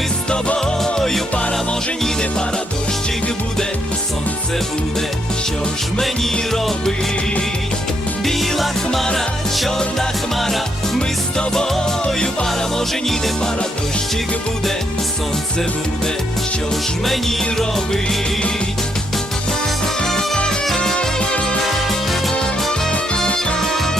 ми з тобою, пара може ніде, пара дощик буде, сонце буде, що ж мені робить? Біла хмара, чорна хмара, ми з тобою, пара може ніде, пара дощик буде, сонце буде, що ж мені робить?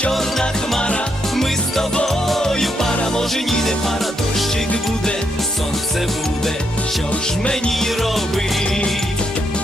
Чорна хмара, ми з тобою пара, може ні не пара, дощик буде, сонце буде, що ж мені робить?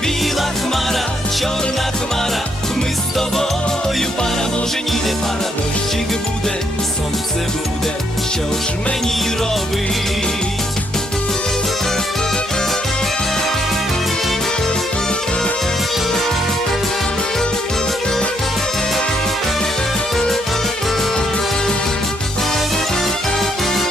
Біла хмара, чорна хмара, ми з тобою пара, може ні не пара, дощик буде, сонце буде, що ж мені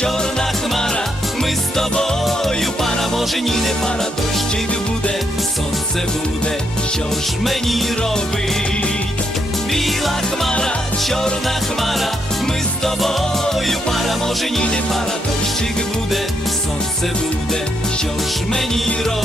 чорна хмара, ми з тобою пара, може ні не пара, дощик буде, сонце буде, що ж мені робить? Біла хмара, чорна хмара, ми з тобою пара, може ні не пара, дощик буде, сонце буде, що ж мені робить?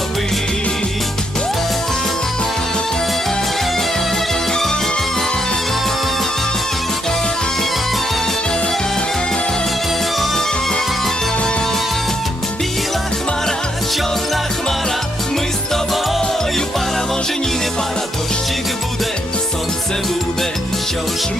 Що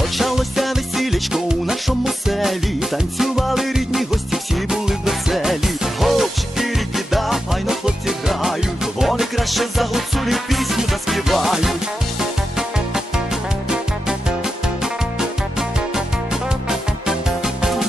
Почалося весілечко у нашому селі, танцювали рідні гості, всі були веселі. Хлопчики ріки, да, файно хлопці грають, вони краще за гуцулі пісню заспівають.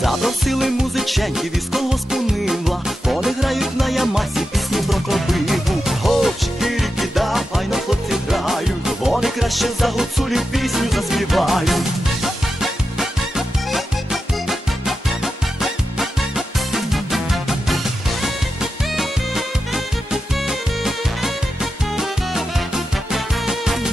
Запросили музиченьків із колгоспу Нива, краще за гуцулі пісню заспівають.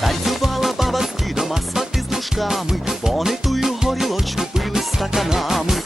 Танцювала баба з дідом, а свати з дружками, вони тую горілочку пили стаканами.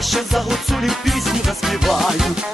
Вони краще за гуцулі пісню заспівають.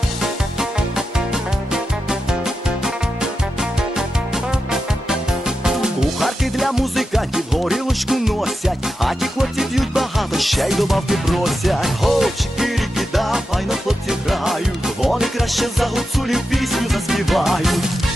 Кухарки для музикантів горілочку носять, а ті хлопці п'ють багато, ще й добавки просять. Хлопчики ріки, да, файно хлопці грають, вони краще за гуцулі пісню заспівають.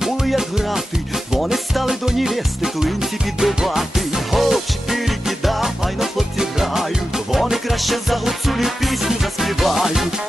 Забули як грати. Вони стали до невести клинці підбивати. Хлопчики ріки, да, файно хлопці грають. Вони краще за гуцулі пісню заспівають.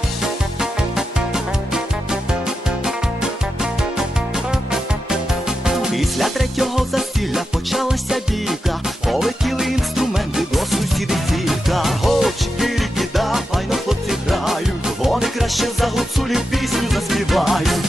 Після третього застілля почалася бійка, полетіли інструменти до сусідів сілька. Хлопчики ріки, да, файно хлопці грають. Вони краще за гуцулі пісню заспівають.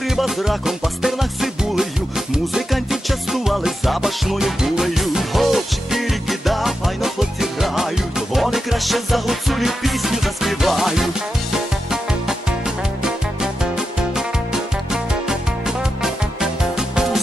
Риба з раком, пастернак з цибулею, музикантів частували запашною булею. Хлопчики ріки, да, файно хлопці грають, вони краще за гуцулі пісню заспівають.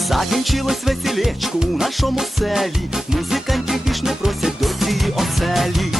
Закінчилось весілечко у нашому селі, музикантів більш не просять до цієї оселі.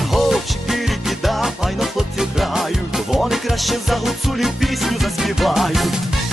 Ріки, да, файно хлопці грають, вони краще за гуцулі пісню заспівають.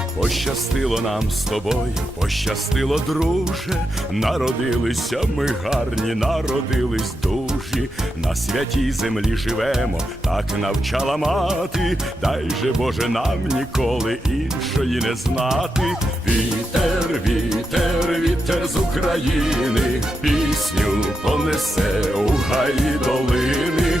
Пощастило нам з тобою, пощастило, друже, народилися ми гарні, народились дужі, на святій землі живемо, так навчала мати, дай же Боже нам ніколи іншої не знати. Вітер, вітер, вітер з України, пісню понесе у гаї долини.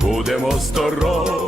Будемо здорові,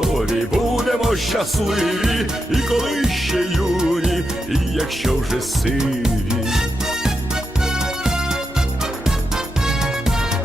будемо щасливі, і коли ще юні, і якщо вже сиві.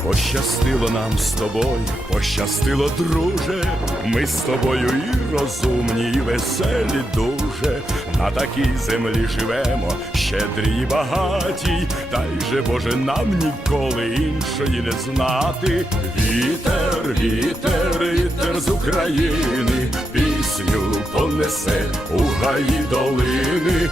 Пощастило нам з тобою, пощастило, друже. Ми з тобою і розумні, і веселі дуже. На такій землі живемо, щедрі і багаті, дай же Боже нам ніколи іншої не знати. Вітер, вітер, вітер з України, пісню понесе у гаї долини.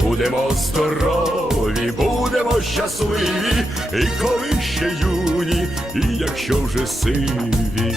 Будемо здорові, будемо щасливі, і коли ще юні, і якщо вже сиві.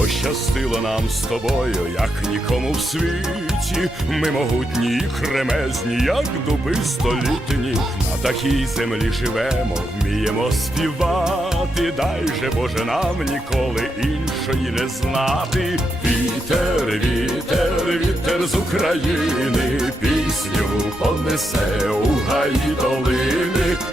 Пощастило нам з тобою, як нікому в світі. Ми могутні і кремезні, як дуби столітні. На такій землі живемо, вміємо співати. Дай же Боже нам ніколи іншої не знати. Вітер, вітер, вітер з України, пісню понесе у гаї долини.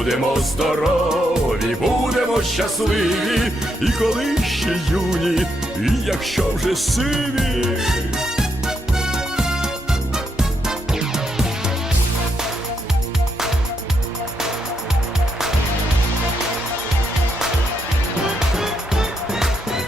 Будемо здорові, будемо щасливі, і коли ще юні, і якщо вже сиві.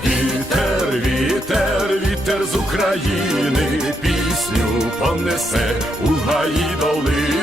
Вітер, вітер, вітер з України, пісню понесе у гаї долини.